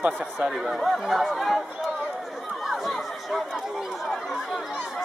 pas faire ça, les gars.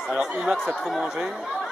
Alors, Umax a trop mangé,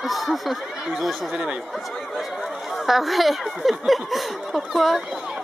ou ils ont échangé les maillots. Ah ouais Pourquoi?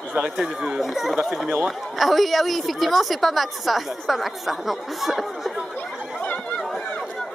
Je vais arrêter de me photographier le numéro 1. Ah oui, ah oui effectivement, c'est pas Max ça. C'est pas Max ça, non.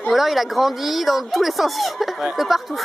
Ou alors il a grandi dans tous les sens, Ouais. de partout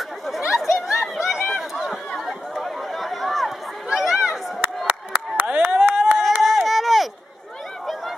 allez, allez, allez Allez, allez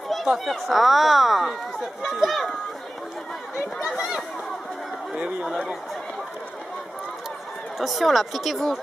Faut pas faire ça, Ah. faut s'appliquer, faut s'appliquer. Eh oui, en avant. Attention là, appliquez-vous.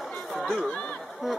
Deux. hein.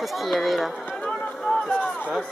Qu'est-ce qu'il y avait là Qu'est-ce qui se passe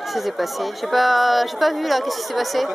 Qu'est-ce qui s'est passé J'ai pas, j'ai pas vu là, qu'est-ce qui s'est passé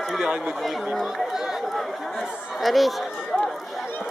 plus les règles du rugby. Allez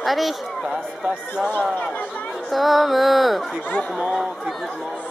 Allez Passe, passe là Tom T'es gourmand, t'es gourmand.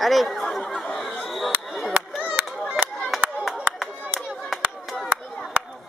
Allez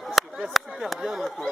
Il se place super bien maintenant.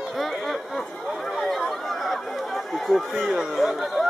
Y compris, euh,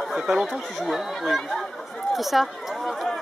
ça fait pas longtemps qu'il joue, hein, au rugby. Qui ça?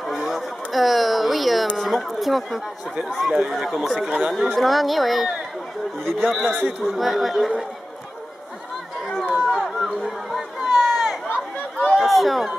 Oliver. euh, Oui, euh, Simon. Simon. Ça fait- il, a, il a commencé que l'an dernier? L'an dernier, ouais. Il est bien placé tout. Ouais, ouais, ouais. Caixão.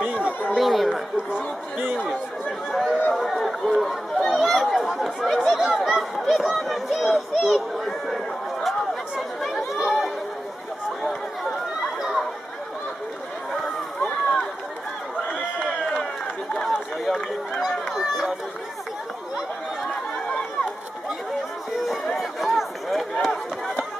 Bim. Bim, Bim. Bim.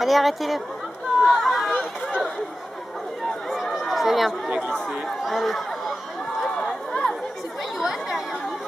Allez, arrêtez-le. C'est bien. Il a glissé. Allez.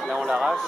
Là, on l'arrache.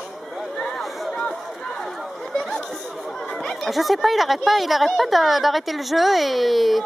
Je sais pas, il arrête pas, il arrête pas d'a- d'arrêter le jeu et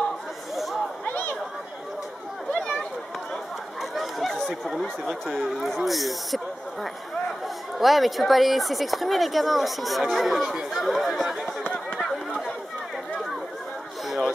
c'est pour nous, c'est vrai que le jeu est c'est ouais. Ouais, mais tu peux pas les laisser s'exprimer les gamins aussi.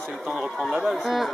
laisser le temps de reprendre la balle. hum.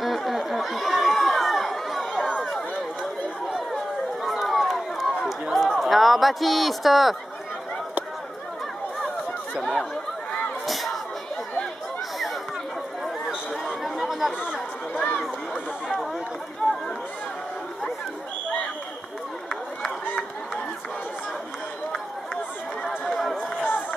C'est bien. Ah Baptiste C'est qui sa mère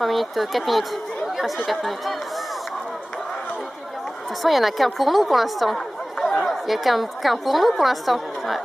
Trois minutes, euh, quatre minutes. Presque 4 minutes. De toute façon, il n'y en a qu'un pour nous pour l'instant. Il n'y a qu'un qu'un pour nous pour l'instant. Ouais.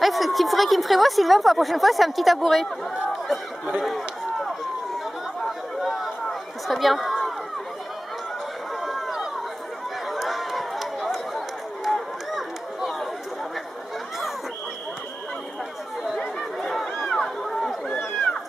Ouais, faudrait qu'il me prévoie, Sylvain, pour la prochaine fois, c'est un petit tabouret. Ce serait bien.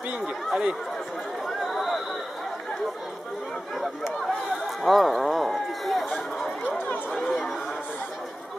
Ping, allez. Oh.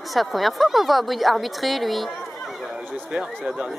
C'est la première fois qu'on voit arbi- arbitrer, lui. Bah, J'espère que c'est la dernière.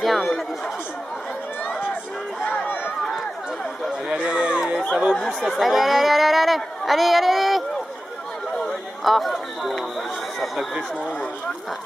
Bien. Allez, allez, allez, allez, ça va au bout, ça, ça Allez, va allez, allez, allez, allez, allez, allez, allez. Oh, Bon, euh, ça plaque vachement. ouais.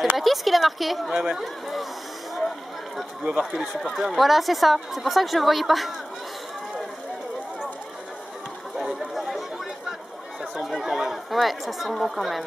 c'est Baptiste qui l'a marqué? Ouais, ouais. Tu dois voir que les supporters, mais Voilà, c'est ça. C'est pour ça que je ne voyais pas. allez. Ça sent bon quand même. Ouais, ça sent bon quand même.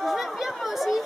Je vais bien moi aussi.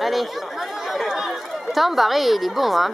Allez. Tom Barré, il est bon, hein.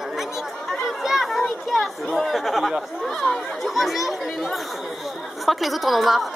Je crois que les autres en ont marre.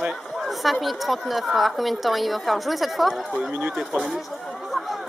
Ouais, 5 minutes 39, on va voir combien de temps ils vont faire jouer cette fois. entre 1 minute et 3 minutes.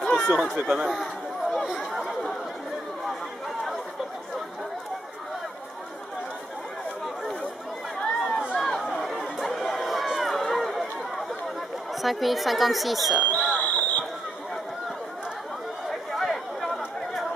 Attention, on te fait pas mal. Cinq minutes 56.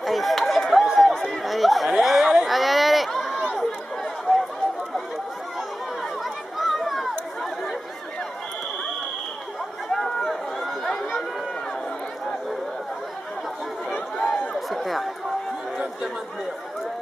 Allez, C'est bon, c'est bon, c'est bon. allez, Allez, allez, allez allez, allez, allez.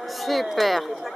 Super.